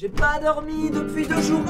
J'ai pas dormi depuis deux jours.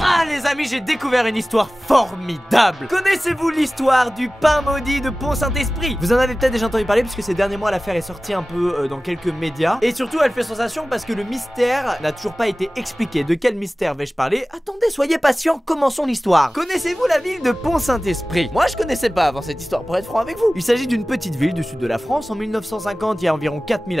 Les amis, j'ai découvert une histoire formidable. Connaissez-vous l'histoire du pain maudit de Pont Saint-Esprit Vous en avez peut-être déjà entendu parler puisque ces derniers mois l'affaire est sortie un peu euh, dans quelques médias. Et surtout elle fait sensation parce que le mystère n'a toujours pas été expliqué. De quel mystère vais-je parler? Attendez, soyez patients, commençons l'histoire. Connaissez-vous la ville de Pont Saint-Esprit Moi je connaissais pas avant cette histoire pour être franc avec vous. Il s'agit d'une petite ville du sud de la France. En 1950 il y a environ 4000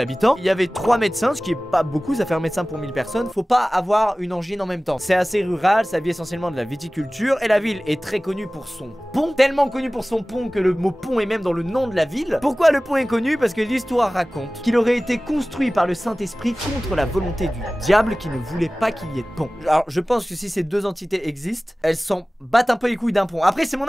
habitants. Il y avait 3 médecins, ce qui est pas beaucoup, ça fait un médecin pour 1000 personnes. Faut pas avoir une angine en même temps. C'est assez rural, ça vit essentiellement de la viticulture et la ville est très connue pour son pont, tellement connue pour son pont que le mot pont est même dans le nom de la ville. Pourquoi le pont est connu? Parce que l'histoire raconte qu'il aurait été construit par le Saint-Esprit contre la volonté du diable qui ne voulait pas qu'il y ait de pont. Alors je pense que si ces deux entités existent, elles s'en battent un peu les couilles d'un pont. Après c'est mon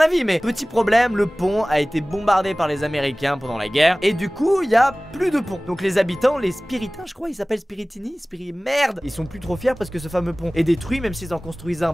avis, mais petit problème, le pont a été bombardé par les Américains pendant la guerre et du coup il y a plus de pont. Donc les habitants, les spiritains, je crois, ils s'appellent Spiritini, Spirit merde, ils sont plus trop fiers parce que ce fameux pont est détruit même s'ils en construisent un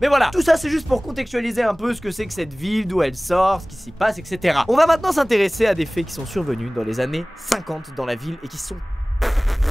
Mais voilà, tout ça c'est juste pour contextualiser un peu ce que c'est que cette ville, d'où elle sort, ce qui s'y passe, etc. On va maintenant s'intéresser à des faits qui sont survenus dans les années 50 dans la ville et qui sont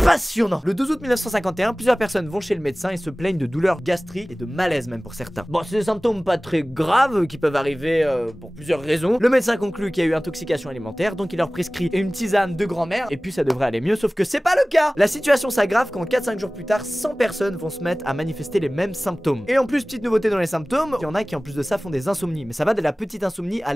passionnant. Le 12 août 1951, plusieurs personnes vont chez le médecin et se plaignent de douleurs gastriques et de malaise même pour certains. Bon, c'est des symptômes pas très graves qui peuvent arriver euh, pour plusieurs raisons. Le médecin conclut qu'il y a eu intoxication alimentaire, donc il leur prescrit une tisane de grand-mère et puis ça devrait aller mieux, sauf que c'est pas le cas. La situation s'aggrave quand 4-5 jours plus tard, 100 personnes vont se mettre à manifester les mêmes symptômes. Et en plus, petite nouveauté dans les symptômes, il y en a qui en plus de ça font des insomnies, mais ça va de la petite insomnie à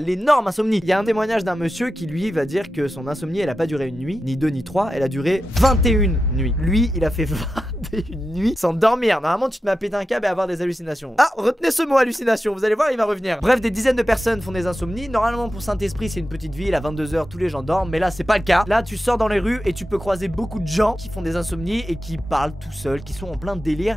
l'énorme insomnie. Il y a un témoignage d'un monsieur qui lui va dire que son insomnie elle a pas duré une nuit, ni deux ni trois, elle a duré 21 nuits. Lui, il a fait 21 nuits sans dormir. Normalement, tu te mets à péter un câble et avoir des hallucinations. Ah, retenez ce mot hallucination, vous allez voir, il va revenir. Bref, des dizaines de personnes font des insomnies. Normalement, pour Saint-Esprit, c'est une petite ville, à 22h, tous les gens dorment, mais là, c'est pas le cas. Là, tu sors dans les rues et tu peux croiser beaucoup de gens qui font des insomnies et qui parlent tout seuls, qui sont en plein délire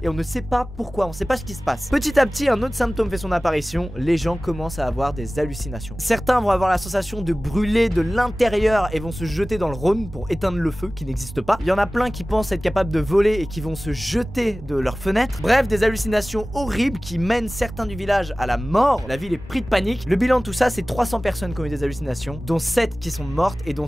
et on ne sait pas pourquoi, on sait pas ce qui se passe. Petit à petit, un autre symptôme fait son apparition, les gens commencent à avoir des hallucinations. Certains vont avoir la sensation de brûler de l'intérieur et vont se jeter dans le Rhône pour éteindre le feu qui n'existe pas. Il y en a plein qui pensent être capables de voler et qui vont se jeter de leurs fenêtres. Bref, des hallucinations horribles qui mènent certains du village à la mort. La ville est prise de panique. Le bilan de tout ça, c'est 300 personnes qui ont eu des hallucinations, dont 7 qui sont mortes et dont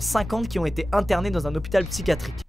50 qui ont été internées dans un hôpital psychiatrique.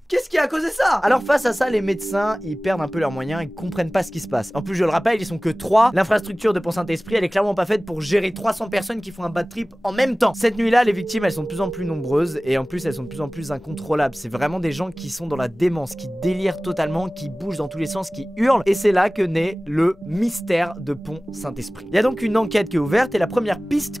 Qu'est-ce qui a causé ça? Alors face à ça, les médecins, ils perdent un peu leurs moyens, ils comprennent pas ce qui se passe. En plus, je le rappelle, ils sont que 3. L'infrastructure de Pont Saint-Esprit, elle est clairement pas faite pour gérer 300 personnes qui font un bad trip en même temps. Cette nuit-là, les victimes, elles sont de plus en plus nombreuses et en plus, elles sont de plus en plus incontrôlables. C'est vraiment des gens qui sont dans la démence, qui délirent totalement, qui bougent dans tous les sens, qui hurlent. Et c'est là que naît le mystère de Pont Saint-Esprit. Il y a donc une enquête qui est ouverte et la première piste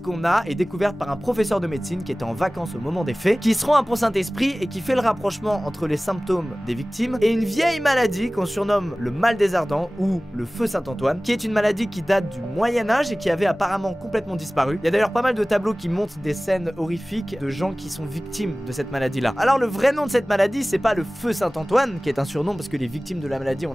qu'on a est découverte par un professeur de médecine qui était en vacances au moment des faits, qui se rend à Pont Saint-Esprit et qui fait le rapprochement entre les symptômes des victimes et une vieille maladie qu'on surnomme le mal des ardents ou le feu Saint-Antoine, qui est une maladie qui date du Moyen Âge et qui avait apparemment complètement disparu. Il y a d'ailleurs pas mal de tableaux qui montrent des scènes horrifiques de gens qui sont victimes de cette maladie-là. Alors le vrai nom de cette maladie, c'est pas le feu Saint-Antoine, qui est un surnom parce que les victimes de la maladie ont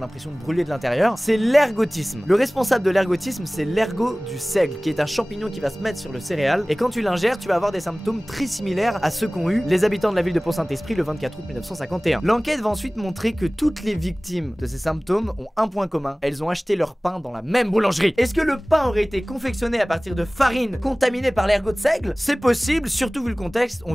l'impression de brûler de l'intérieur, c'est l'ergotisme. Le responsable de l'ergotisme, c'est l'ergot du seigle, qui est un champignon qui va se mettre sur le céréal, et quand tu l'ingères, tu vas avoir des symptômes très similaires à ceux qu'ont eu les habitants de la ville de Pont-Saint-Esprit le 24 août 1951. L'enquête va ensuite montrer que toutes les victimes de ces symptômes ont un point commun, elles ont acheté leur pain dans la même boulangerie. Est-ce que le pain aurait été confectionné à partir de farine contaminée par l'ergot de seigle? C'est possible, surtout vu le contexte, on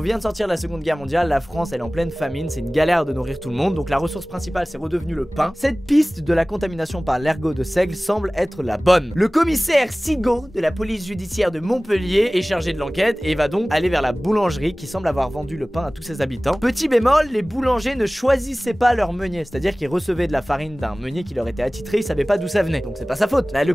vient de sortir de la seconde guerre mondiale, la France est en pleine famine, c'est une galère de nourrir tout le monde, donc la ressource principale c'est redevenu le pain. Cette piste de la contamination par l'ergot de seigle semble être la bonne. Le commissaire Sigaud de la police judiciaire de Montpellier est chargé de l'enquête et va donc aller vers la boulangerie qui semble avoir vendu le pain à tous ses habitants. Petit bémol, les boulangers ne choisissaient pas leur meunier, c'est-à-dire qu'ils recevaient de la farine d'un meunier qui leur était attitré, ils savaient pas d'où ça venait, donc c'est pas sa faute. Là, le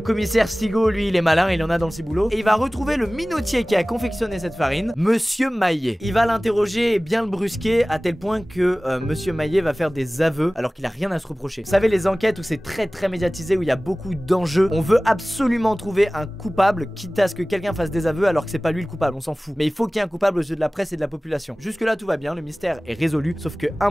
commissaire Sigaud, lui, il est malin, il en a dans le ciboulot, et il va retrouver le minotier qui a confectionné cette farine, Monsieur Maillet. Il va l'interroger et bien le brusquer à tel point que euh, Monsieur Maillet va faire des aveux alors qu'il a rien à se reprocher. Vous savez, les enquêtes où c'est très très médiatisé, où il y a beaucoup d'enjeux, on veut absolument trouver un coupable, quitte à ce que quelqu'un fasse des aveux alors que c'est pas lui le coupable, on s'en fout. Mais il faut qu'il y ait un coupable aux yeux de la presse et de la population. Jusque là, tout va bien, le mystère est résolu, sauf que un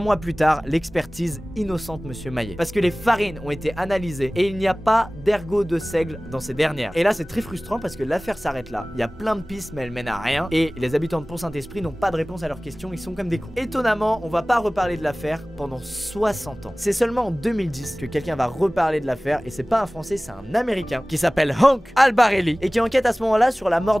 mois plus tard, l'expertise innocente Monsieur Maillet. Parce que les farines ont été analysées et il n'y a pas d'ergot de seigle dans ces dernières. Et là, c'est très frustrant parce que l'affaire s'arrête là. Il y a plein de pistes, mais elle mène à rien. Et les habitants de Pont-Saint-Esprit n'ont pas de réponse à leurs questions, ils sont comme des cons. Étonnamment, on va pas reparler de l'affaire pendant 60 ans. C'est seulement en 2010 que quelqu'un va reparler de l'affaire et c'est pas un français, c'est un américain qui s'appelle Hank Albarelli et qui enquête à ce moment-là sur la mort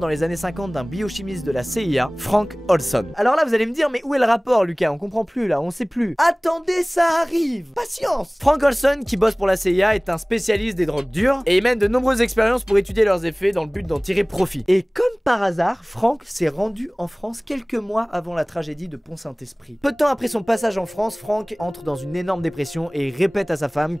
dans les années 50 d'un biochimiste de la CIA, Frank Olson. Alors là, vous allez me dire, mais où est le rapport, Lucas? On comprend plus là, on sait plus. Attendez, ça arrive Patience Frank Olson, qui bosse pour la CIA, est un spécialiste des drogues dures et mène de nombreuses expériences pour étudier leurs effets dans le but d'en tirer profit. Et comme par hasard, Frank s'est rendu en France quelques mois avant la tragédie de Pont-Saint-Esprit. Peu de temps après son passage en France, Frank entre dans une énorme dépression et répète à sa femme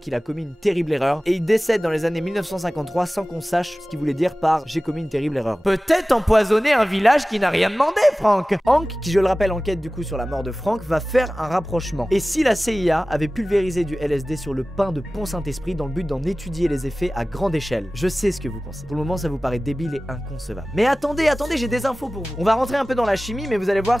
qu'il a commis une terrible erreur et il décède dans les années 1953 sans qu'on sache ce qu'il voulait dire par j'ai commis une terrible erreur. Peut-être empoisonner un village qui n'a rien demandé, Frank Hank, qui je le rappelle enquête du coup sur la mort de Frank, va faire un rapprochement. Et si la CIA avait pulvérisé du LSD sur le pain de Pont-Saint-Esprit dans le but d'en étudier les effets à grande échelle? Je sais ce que vous pensez. Pour le moment, ça vous paraît débile et inconcevable. Mais attendez, attendez, j'ai des infos pour vous. On va rentrer un peu dans la chimie, mais vous allez voir,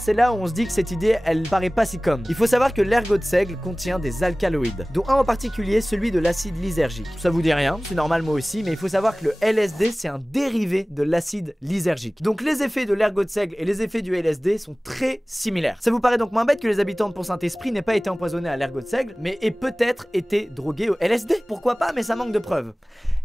c'est là où on se dit que cette idée, elle paraît pas si comme. Il faut savoir que l'ergot de seigle contient des alcaloïdes, dont un en particulier celui de l'acide lysergique. Ça vous dit rien, c'est normal moi aussi, mais il faut savoir que le LSD, c'est un dérivé de l'acide lysergique. Donc les effets de l'ergot de seigle et les effets du LSD sont très similaires. Ça vous paraît donc moins bête que les habitants de Pont-Saint-Esprit n'aient pas été empoisonnés à l'ergot de seigle, mais aient peut-être été drogués au LSD Pourquoi pas, mais ça manque de preuves.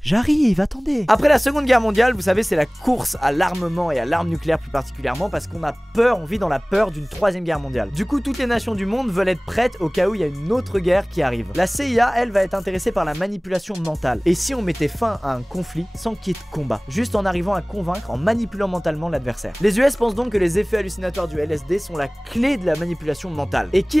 J'arrive, attendez. Après la Seconde Guerre mondiale, vous savez, c'est la course à l'armement et à l'arme nucléaire plus particulièrement parce qu'on a peur, on vit dans la peur d'une troisième guerre mondiale. Du coup, toutes les nations du monde veulent être prêtes au cas où il y a une autre guerre qui arrive. La CIA, elle, va être intéressée par la manipulation mentale. Et si on mettait fin à un conflit sans qu'il y ait de combat, juste en arrivant à convaincre, en manipulant mentalement l'adversaire. Les US pensent donc que les effets hallucinatoires du LSD sont la clé de la manipulation mentale. Et qui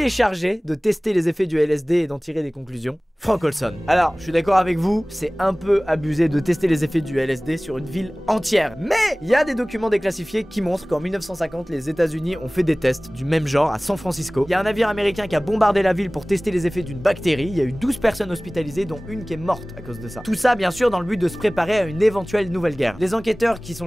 est chargé de tester les effets du LSD et d'en tirer des conclusions Frank Olson. Alors, je suis d'accord avec vous, c'est un peu abusé de tester les effets du LSD sur une ville entière. Mais il y a des documents déclassifiés qui montrent qu'en 1950, les États-Unis ont fait des tests du même genre à San Francisco. Il y a un navire américain qui a bombardé la ville pour tester les effets d'une bactérie. Il y a eu 12 personnes hospitalisées, dont une qui est morte à cause de ça. Tout ça, bien sûr, dans le but de se préparer à une éventuelle nouvelle guerre. Les enquêteurs qui sont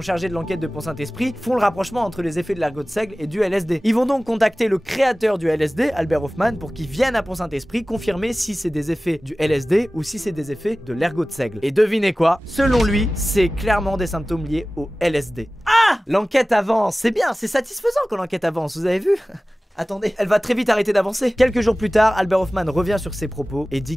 chargés de l'enquête de Pont-Saint-Esprit font le rapprochement entre les effets de l'ergot de seigle et du LSD. Ils vont donc contacter le créateur du LSD, Albert Hoffman, pour qu'il vienne à Pont-Saint-Esprit confirmer si c'est des effets du LSD ou si c'est des effets de l'ergot de seigle. Et devinez quoi? Selon lui, c'est clairement des symptômes liés au LSD. Ah L'enquête avance, c'est bien, c'est satisfaisant quand l'enquête avance, vous avez vu? Attendez, elle va très vite arrêter d'avancer. Quelques jours plus tard, Albert Hoffman revient sur ses propos et dit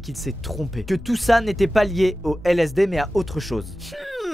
qu'il s'est trompé. Que tout ça n'était pas lié au LSD mais à autre chose.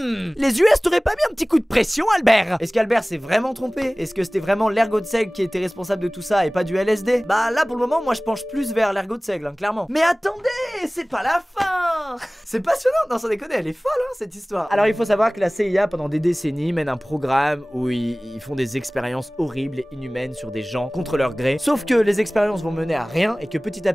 Hmm, les US t'auraient pas mis un petit coup de pression, Albert Est-ce qu'Albert s'est vraiment trompé? Est-ce que c'était vraiment l'ergot de seigle qui était responsable de tout ça et pas du LSD Bah là, pour le moment, moi je penche plus vers l'ergot de seigle, hein, clairement. Mais attendez, c'est pas la fin C'est passionnant Non, sans déconner, elle est folle, hein, cette histoire. Alors, il faut savoir que la CIA, pendant des décennies, mène un programme où ils, ils font des expériences horribles et inhumaines sur des gens contre leur gré. Sauf que les expériences vont mener à rien et que petit à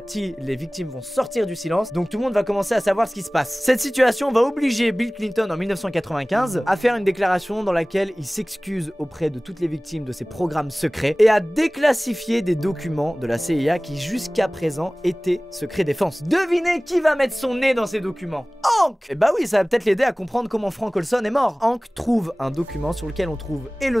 petit, les victimes vont sortir du silence, donc tout le monde va commencer à savoir ce qui se passe. Cette situation va obliger Bill Clinton en 1995 à faire une déclaration dans laquelle il s'excuse auprès de toutes les victimes de ces programmes secrets et à déclassifier des documents de la CIA qui jusqu'à présent étaient secrets défense. Devinez qui va mettre son nez dans ces documents? Hank Et bah oui, ça va peut-être l'aider à comprendre comment Frank Olson est mort. Hank trouve un document sur lequel on trouve et le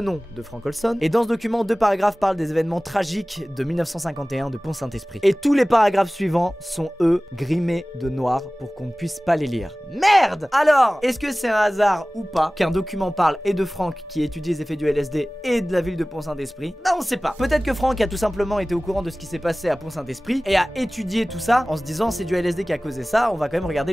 nom de Frank Olson, et dans ce document, deux paragraphes parlent des événements tragiques de 1951 de Pont-Saint-Esprit. Et tous les paragraphes suivants sont, eux, grimés de noir pour qu'on ne puisse pas les lire. Merde Alors, est-ce que c'est un hasard? Ou pas qu'un document parle et de Frank qui étudie les effets du LSD et de la ville de Pont-Saint-Esprit Bah on sait pas. Peut-être que Frank a tout simplement été au courant de ce qui s'est passé à Pont-Saint-Esprit et a étudié tout ça en se disant c'est du LSD qui a causé ça, on va quand même regarder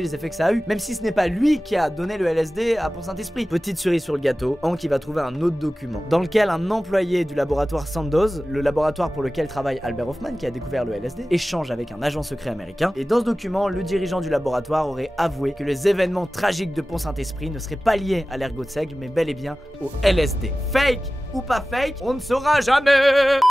les effets que ça a eu. Même si ce n'est pas lui qui a donné le LSD à Pont-Saint-Esprit. Petite cerise sur le gâteau, Hank va trouver un autre document dans lequel un employé du laboratoire Sandoz, le laboratoire pour lequel travaille Albert Hoffman qui a découvert le LSD, échange avec un agent secret américain. Et dans ce document, le dirigeant du laboratoire aurait avoué que les événements tragiques de Pont-Saint-Esprit ne seraient pas liés à l'ergot de seigle, mais bel et bien au LSD. Fake ou pas fake, on ne saura jamais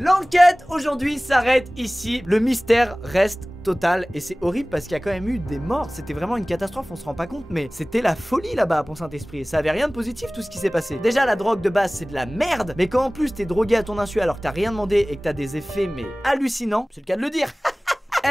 L'enquête aujourd'hui s'arrête ici. Le mystère reste total et c'est horrible parce qu'il y a quand même eu des morts. C'était vraiment une catastrophe, on se rend pas compte, mais c'était la folie là-bas à Pont-Saint-Esprit. Ça avait rien de positif tout ce qui s'est passé. Déjà, la drogue de base, c'est de la merde, mais quand en plus t'es drogué à ton insu alors que t'as rien demandé et que t'as des effets mais hallucinants, c'est le cas de le dire.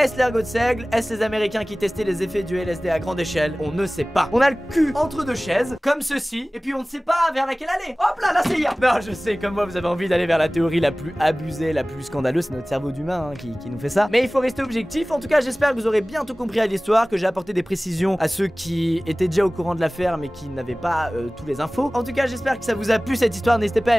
Est-ce l'ergot de seigle? Est-ce les Américains qui testaient les effets du LSD à grande échelle? On ne sait pas. On a le cul entre deux chaises, comme ceci, et puis on ne sait pas vers laquelle aller. Hop là, la CIA Non, je sais, comme moi, vous avez envie d'aller vers la théorie la plus abusée, la plus scandaleuse, c'est notre cerveau d'humain hein, qui, qui nous fait ça. Mais il faut rester objectif. En tout cas, j'espère que vous aurez bien tout compris à l'histoire, que j'ai apporté des précisions à ceux qui étaient déjà au courant de l'affaire, mais qui n'avaient pas euh, tous les infos. En tout cas, j'espère que ça vous a plu cette histoire. N'hésitez pas à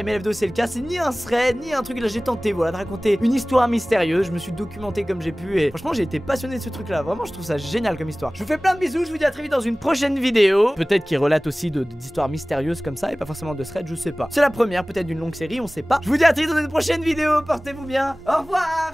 aimer la vidéo c'est le cas. C'est ni un thread, ni un truc. Là, j'ai tenté, voilà, de raconter une histoire mystérieuse. Je me suis documenté comme j'ai pu et franchement, j'ai été passionné de ce truc là. Vraiment, je trouve ça génial comme histoire. Je vous fais plein de bisous. Je vous dis à très vite dans une prochaine vidéo. Peut-être qui relate aussi d'histoires mystérieuses comme ça et pas forcément de thread, je sais pas. C'est la première, peut-être d'une longue série, on sait pas. Je vous dis à très vite dans une prochaine vidéo. Portez-vous bien. Au revoir.